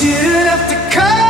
didn't have to come.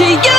Yeah.